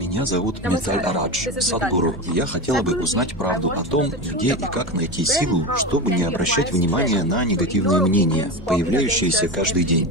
Меня зовут Металь Арадж, Садгуру. Я хотела бы узнать правду о том, где и как найти силу, чтобы не обращать внимания на негативные мнения, появляющиеся каждый день.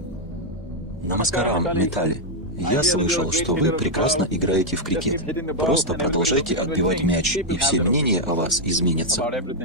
Намаскарам, Металь. Я слышал, что вы прекрасно играете в крикет. Просто продолжайте отбивать мяч, и все мнения о вас изменятся.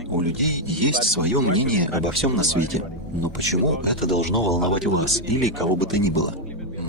У людей есть свое мнение обо всем на свете. Но почему это должно волновать вас или кого бы то ни было?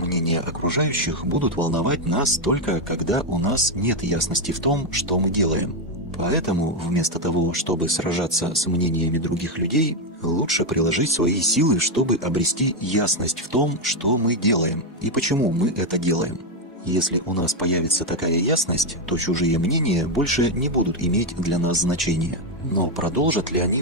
Мнения окружающих будут волновать нас только когда у нас нет ясности в том, что мы делаем. Поэтому, вместо того, чтобы сражаться с мнениями других людей, лучше приложить свои силы, чтобы обрести ясность в том, что мы делаем и почему мы это делаем. Если у нас появится такая ясность, то чужие мнения больше не будут иметь для нас значения. Но продолжат ли они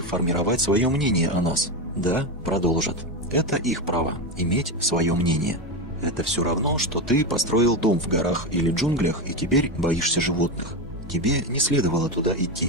формировать свое мнение о нас? Да, продолжат. Это их право – иметь свое мнение. Это все равно, что ты построил дом в горах или джунглях и теперь боишься животных. Тебе не следовало туда идти.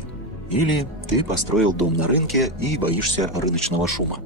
Или ты построил дом на рынке и боишься рыночного шума.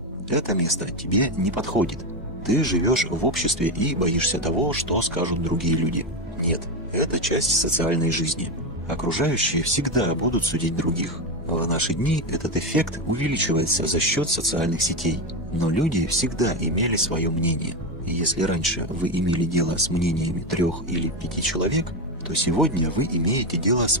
Это место тебе не подходит. Ты живешь в обществе и боишься того, что скажут другие люди. Нет, это часть социальной жизни. Окружающие всегда будут судить других. В наши дни этот эффект увеличивается за счет социальных сетей. Но люди всегда имели свое мнение – если раньше вы имели дело с мнениями трех или пяти человек, то сегодня вы имеете дело с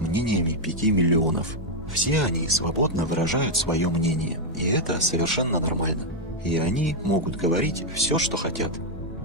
мнениями пяти миллионов. Все они свободно выражают свое мнение, и это совершенно нормально. И они могут говорить все, что хотят.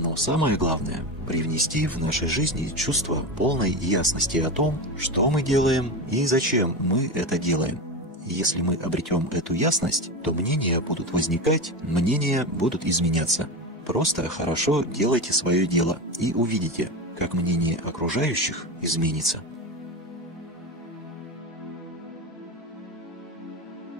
Но самое главное – привнести в нашей жизни чувство полной ясности о том, что мы делаем и зачем мы это делаем. Если мы обретем эту ясность, то мнения будут возникать, мнения будут изменяться. Просто хорошо делайте свое дело и увидите, как мнение окружающих изменится.